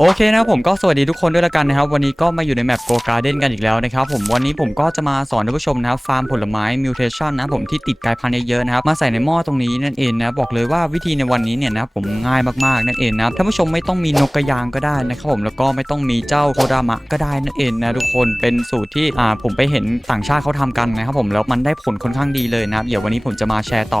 โอเคนะครับผมก็สวัสดีทุกคนด้วยละกันนะครับ วันนี้ก็มาอยู่ในแมปโกการ์เด้นกันอีกแล้วนะครับผมวันนี้ผมก็จะมาสอนท่านผู้ชมนะครับฟาร์มผลไม้มิวเทชันนะผมที่ติดกลายพันธุ์เยอะๆนะครับมาใส่ในหม้อตรงนี้นั่นเองนะบอกเลยว่าวิธีในวันนี้เนี่ยนะครับผมง่ายมากๆนั่นเองนะครับท่านผู้ชมไม่ต้องมีนกกระยางก็ได้นะครับผมแล้วก็ไม่ต้องมีเจ้าโคดามะก็ได้นั่นเองนะทุกคนเป็นสูตรที่อ่าผมไปเห็นต่างชาติเขาทำกันนะครับผมแล้วมันได้ผลค่อนข้างดีเลยนะครับเดี๋ยววันนี้ผมจะมาแชร์ต่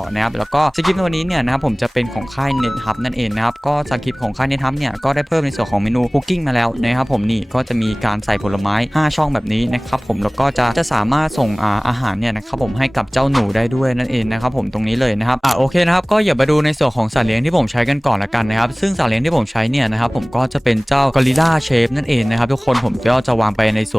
อนะครับแล้วก็สคริปต์วันนี้เนี่ยนะครับผมจะเป็นของค่ายเน็ตฮับนั่นเองนะครับก็สคริปต์ของค่ายเน็ตฮับเนี่ยก็ได้เพิ่มในส่วนของเมนูคุกกิ้งมาแล้วนะครับผมนี่ก็จะมีการใส่ผลไม้ 5 ช่องแบบนี้นะครับผมแล้วก็จะจะสามารถส่งอาอาหารเนี่ยนะครับผมให้กับเจ้าหนูได้ด้วยนั่นเองนะครับผมตรงนี้เลยนะครับอ่าโอเคนะครับก็อย่ามาดูในส่วนของสัตว์เลี้ยงที่ผมใช้กันก่อนละกันนะครับซึ่งสัตว์เลี้ยงที่ผมใช้เนี่ยนะครับผมก็จะเป็นเจ้ากอริลลาเชฟนั่นเองนะครับทุกคนผมก็จะวางไปในส่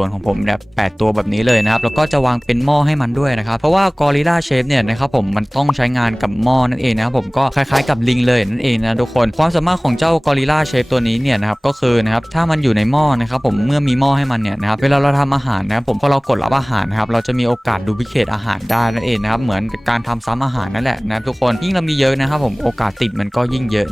วนของผมแบบ8ตัวแบบนี้เลยนะครับแล้วก็จะวางเป็นหม้อให้มันด้วยนะครับเพราะว่ากอริลลาเชฟเนี่ยนะครับผมมันต้องใช้งานกับหม้อนั่นเองนะครับผมก็คล้ายๆกับลิงเลยนั่นเองนะทุกคนความสามารถของเจ้ากอริลลาเชฟตัวนี้เนี่ยนะครับก็คือนะครับถ้ามันอยู่ในหม้อนะครับผมเมื่อมีหม้อให้มันเนี่ยนะครับเวลาเราทำอาหารนะครับผมพอเรากดรับอาหารนะครับเราจะมีโอกาสดูพิเคตอาหารได้นั่นเองนะครับเหมือนการทำซ้ำอาหารนั่นแหละนะครับทุกคนยิ่งเรามีเยอะนะครับผมโอกาสติดมันก็ยิ่งเยอะ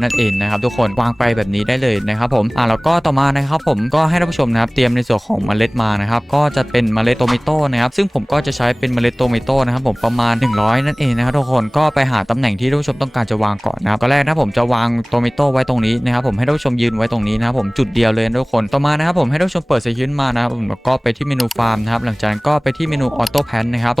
นั่นเองนะครับทุกคนวางไปแบบนี้ได้เลยนะครับผมอ่าแล้วก็ต่อมานะครับผมก็ให้ท่านผู้ชมนะครับเตรียมในส่วนของเมล็ดมานะครับก็จะเป็นเมล็ดโตเมโต้นะครับซึ่งผมก็จะใช้เป็นเมล็ดโตเมโต้นะครับผมประมาณ 100 นั่นเองนะครับทุกคนก็ไปหาตำแหน่งที่ท่านผู้ชมต้องการจะวางก่อนนะครับตอนแรกนะผมจะวางโตเมโต้ไว้ตรงนี้นะครับผมให้ท่านผู้ชมยืนไว้ตรงนี้นะครับผมจุดเดียวเลยทุกคนต่อมานะครับผมให้ท่านผู้ชมเปิดสกิลมานะครับผมแล้วก็ไปที่เมนูฟาร์มนะครับหลังจากนั้นก็ไปที่เมนูออโต้แพนนะครับต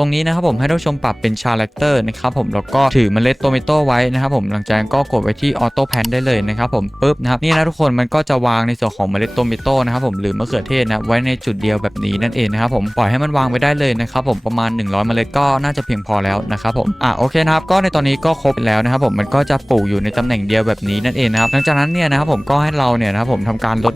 รงนี้นะครับผมให้ท่านผู้ชมปรับเป็นชาแรคเตอร์นะครับผมแล้วก็ถือเมล็ดโตเมโต้ไว้นะครับผมหลังจากนั้นก็กดไว้ที่ออโต้แพนได้เลยนะครับผมปุ๊บนะครับนี่นะทุกคนมันก็จะวางในส่วนของเมล็ดโตเมโต้นะครับผมหรือมะเขือเทศนะไว้ในจุดเดียวแบบนี้นั่นเองนะครับผมปล่อยให้มันวางไว้ได้เลยนะครับผมประมาณ 100 เมล็ดก็น่าจะเพียงพอแล้วนะครับผมอะโอเคนะครับก็ในตอนนี้ก็ครบแล้วนะครับผมมันก็จะปลูกอยู่ในตำแหน่งเดียวแบบนี้นั่นเองนะครับหลังจากนั้นเนี่ยนะครับผมก็ให้เราเนี่ยนะครับผมทำการรด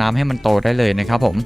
น้ำให้มันโตได้เลยนะครับผม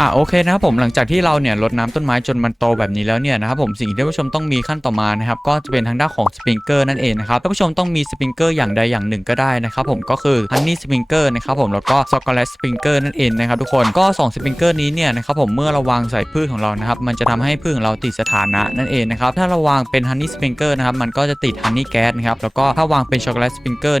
อะโอเคนะครับผมหลังจากที่เราเนี่ยรดน้ำต้นไม้จนมันโตแบบนี้แล้วเนี่ยนะครับผมสิ่งที่ท่านผู้ชมต้องมีขั้นต่อมานะครับก็จะเป็นทางด้านของสปริงเกอร์นั่นเองนะครับท่านผู้ชมต้องมีสปริงเกอร์อย่างใดอย่างหนึ่งก็ได้นะครับผมก็คือฮันนี่สปริงเกอร์นะครับผมแล้วก็ช็อกโกแลตสปริงเกอร์นั่นเองนะครับทุกคนก็2สปริงเกอร์นี้เนี่ยนะครับผมเมื่อเราวางใส่พืชของเรานะครับมันจะทำให้พืชของเราติดสถานะนั่นเองนะครับถ้าเราวางเป็นฮันนี่สปริงเกอร์นะครับมันก็จะติดฮันนี่แก๊สนะครับแล้วก็ถ้าวางเป็นช็อกโกแลตสปริงเกอร์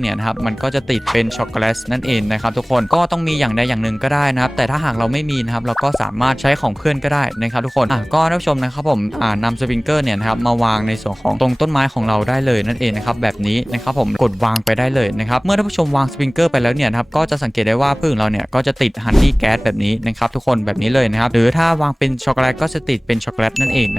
เนี่ยนะครับมันก็จะติดเป็นช็อกโกแลตนั่นเองนะครับทุกคนก็ต้องมีอย่างใดอย่างหนึ่งก็ได้นะครับแต่ถ้าหากเราไม่มีนะครับเราก็สามารถใช้ของเพื่อนก็ได้นะครับทุกคนอะก็ท่านผู้ชมนะครับผมอ่านำสปริงเกอร์เนี่ยนะครับมาวางในส่วนของตรงต้นไม้ของเราได้เลยนั่นเองนะครับแบบนี้นะครับผมกดวางไปได้เลยนะครับเมื่อท่านผู้ชมวางสปริงเกอร์ไปแล้วเนี่ยนะครับก็จะสังเกตได้ว่าพืชของเราเนี่ยก็จะติดฮันนี่แก๊สแบบนี้นะครับทุกคนแบบนี้เลยนะครับหรือถ้าวางเป็นช็อกโกแลตก็จะติดเป็นช็อกโกแลตนั่นเองน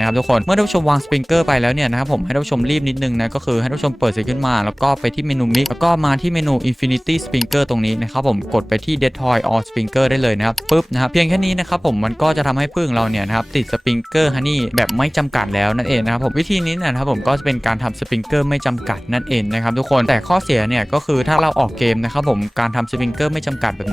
ะครับทุกคนเมื่อท่านผู้ชมวางสปริงเกอร์ไปแล้วเนี่ยนะครับผมให้ท่านผู้ชมรีบนิดนึงนะก็คือให้ท่านผู้ชมเปิดเสร็จขึ้นมา แล้วก็ไปที่เมนูมิกแล้วก็มาที่เมนู Infinity Sprinkler ตรงนี้นะครับผมกดไปที่ Dead Toy All Sprinkler ได้เลยนะครับปุ๊บนะครับเพียงแค่นี้นะครับผมมันก็จะทำให้พืชของเราเนี่ยนะครับติดสปริงเกอร์ฮันนี่แบบไม่จำกัดแล้วนั่นเองนะครับผมวิธีนี้นะครับผมก็จะเป็นการทำสปริงเกอร์ไม่จำกัดนั่นเองนะครับทุกคนแต่ข้อเสียเนี่ยก็คือถ้าเราออกเกมนะครับผมการทำสปริงเกอร์ไม่จำกัดแบบ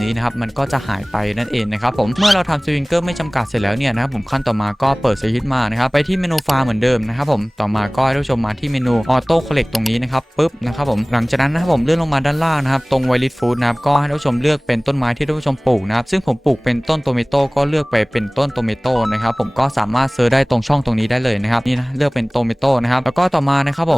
นี้นะครับมันก็จะหายไปนั่นเองนะครับผมเมื่อเราทำสปริงเกอร์ไม่จำกัดเสร็จแล้วเนี่ยนะครับผมขั้นต่อมาก็เปิดสวิตช์มานะครับไปที่เมนูฟาร์มเหมือนเดิมนะครับผมต่อมาก็ให้ท่านผู้ชมมาที่เมนูออโต้คอลเลกตรงนี้นะครับปุ๊บนะครับผมหลังจากนั้นนะครับผมเลื่อนลงมาด้านล่างนะครับตรงไวลิทฟู้ดนะครับก็ให้ท่านผู้ชมเลือกเป็นต้นไม้ที่ท่านผู้ชมปลูกนะครับซึ่งผมปลูกเป็นต้นโตเมโต้ก็เลือกไปเป็นต้นโตเมโต้นะครับผมก็สามารถเซิร์ชได้ตรงช่องตรงนี้ได้เลยนะครับนี่นะเลือกเป็นโตเมโต้นะครับแล้วก็ต่อมานะครับผ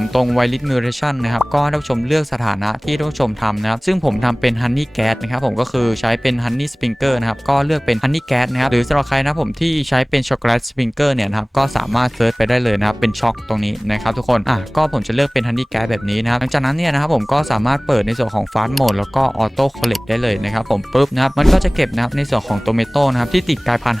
มตรงไวลิทมิวเรชันนะครับก็ท่านผู้ชมเลือกสถานะที่ท่านผู้ชมทำนะครับซึ่งผมทำเป็นฮันนี่แก๊สนะครับผมก็คือใช้เป็นฮันนี่สปริงเกอร์นะครับก็เลือกเป็นฮันนี่แก๊สนะครับหรือสำหรับใครนะผมที่ใช้เป็นช็อกโกแลตสปริงเกอร์เนี่ยนะครับก็สามารถเซิร์ชไปได้เลยนะครับเป็นช็อกตรงนี้นะครับทุกคนอะก็ผมจะเลือกเป็นฮันนี่แก๊สแบบนี้นะครับหลังจากนั้นเนี่ยนะครับผมก็สามารถเปิดในส่วนของฟาสต์โหมดแล้วก็ออโต้คอลเลกได้เลยนะครับผมปุ๊บนะครับมันก็จะเก็บนะครับในส่วนของโตเมโต้นะครับที่ติดกลายพันธุ์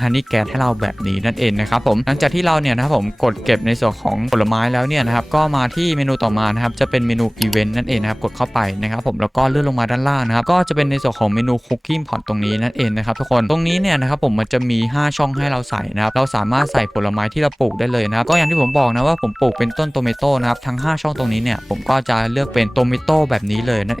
ฮันนี่แก๊สให้เราแบบนี้นั่นเองนะครับผมหลังจากที่เราเนี่ยนะครับผมกดเก็บในส่วนของผลไม้แล้วเนี่ยนะครับก็มาที่เมนูต่อมานะครับจะเป็นเมนูอีเวนต์นั่นเองนะครับกดเข้าไปนะครับผมแล้วก็เลื่อนลงมาด้านล่างนะครับก็จะเป็นในส่วนของเมนูคุกกิ้งพอตตรงนี้นั่นเองนะครับทุกคนตรงนี้เนี่ยนะครับผมมันจะมี 5 ช่องให้เราใส่นะครับเราสามารถใส่ผลไม้ที่เราปลูกได้เลยนะครับก็อย่างที่ผมบอกนะว่าผมปลูกเป็นต้นโตเมโต้นะครับทั้ง 5 ช่องตรงนี้เนี่ยผมก็จะเลือกเป็นโตเมโต้แบบนี้เลยนั่น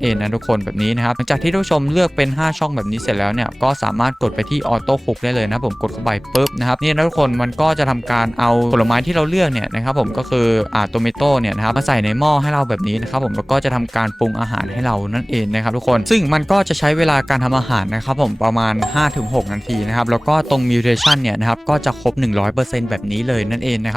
เองนะทุกคนแบบนี้นะครับหลังจากที่ท่านผู้ชมเลือกเป็น 5 ช่องแบบนี้เสร็จแล้วเนี่ยก็สามารถกดไปที่ออโต้คุกได้เลยนะครับผมกดเข้าไปปุ๊บนะครับนี่นะทุกคนมันก็จะทำการเอาผลไม้ที่เราเลือกเนี่ยนะครับผมก็คืออ่าโตเมโต้เนี่ยนะครับมาใส่ในหม้อให้เราแบบนี้นะครับผมแล้วก็จะทำการปรุงอาหารให้เรานั่นเองนะครับทุกคนซึ่งมันก็จะใช้เวลาการทำอาหารนะครับผมประมาณ 5-6 นาทีนะครับแล้วก็ตรงมิวเทชันเนี่ยนะครับก็จะครบ 100%แบบนี้เลยนั่นเองนะค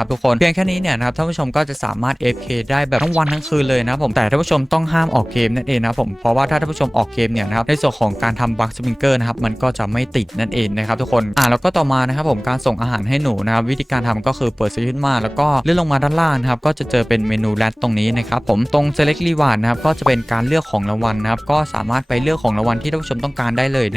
รับทุกคนเพียงแค่นี้เนี่ยนะครับท่านผู้ชมก็จะสามารถ FK ได้แบบทั้งวันทั้งคืนเลยนะครับผมแต่ท่านผู้ชมต้องห้ามออกเกมนั่นเองนะครับผมเพราะว่าถ้าท่านผู้ชมออกเกมเนี่ยนะครับในส่วนของการทำบัคสปริงเกอร์นะครับมันก็จะไม่ติดนั่นเองนะครับทุกคนอ่าแล้วก็ต่อมานะครับผมการส่งอาหารให้หนูนะครับวิธีการทำก็คือเปิดสวิตช์ขึ้นมาแล้วก็เลื่อนลงมาด้านล่างนะครับก็จะเจอเป็นเมนูแรดตรงนี้นะครับผมตรง select reward นะครับก็จะเป็นการเลือกของรางวัลนะครับก็สามารถไปเลือกของรางวัลที่ท่านผู้ชมต้องการได้เลยน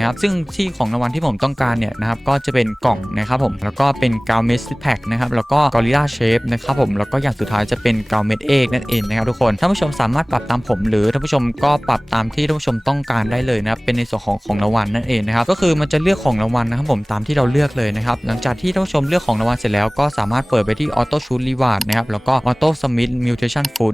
ะครับซึ่งที่ของรางวัลที่ผมต้องการเนี่ยนะครับก็จะเป็นกล่องนะครับผมแล้วก็เป็นกาวเมสแพ็กนะครับแล้วก็กอริลลาเชฟนะครับผมแล้วก็อย่างสุดท้ายจะเป็นกาวเม็ดเอกนั่นเองนะครับทุกคนท่านผู้ชมสามารถปรับตามผมหรือท่านผู้ชมก็ปรับตามที่ท่านผู้ชมต้องการได้เลยนะครับเป็นในส่วนของของรางวัลนั่นเองนะครับก็คือมันจะเลือกของรางวัลนะครับผมตามที่เราเลือกเลยนะครับ หลังจากที่ท่านผู้ชมเลือกของรางวัลเสร็จแล้วก็สามารถเปิดไปที่ออโต้ชูดรีวาร์ดนะครับ แล้วก็ออโต้สมิธมิวเทชันฟู้ด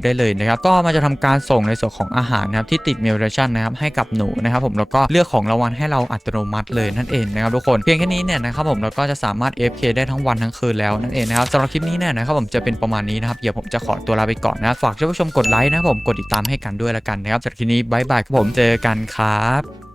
ได้เลยนะครับ ก็มันจะทำการส่งในส่วนของอาหารนะครับที่ติดมิวเทชันนะครับให้กับหนูนะครับผมแล้วก็เลือกของรางวัลให้เราอัตโนมัติเลยนั่นเองนะครับทุกคนเพียงแค่นี้เนี่ยนะครับผมเราก็จะสามารถ AFK ได้ทั้งวันทั้งคืนแล้วนั่นเองนะครับสำหรับคลิปนี้เนี่ยนะครับผมจะเป็นประมาณนี้นะครับเดี๋ยวผมจะขอตัวลาไปก่อนนะฝากท่านผู้ชมกดไลค์นะครับผมกดติดตามให้กันด้วยละกันนะครับสำหรับคลิปนี้บายบายครับผมเจอกันครับ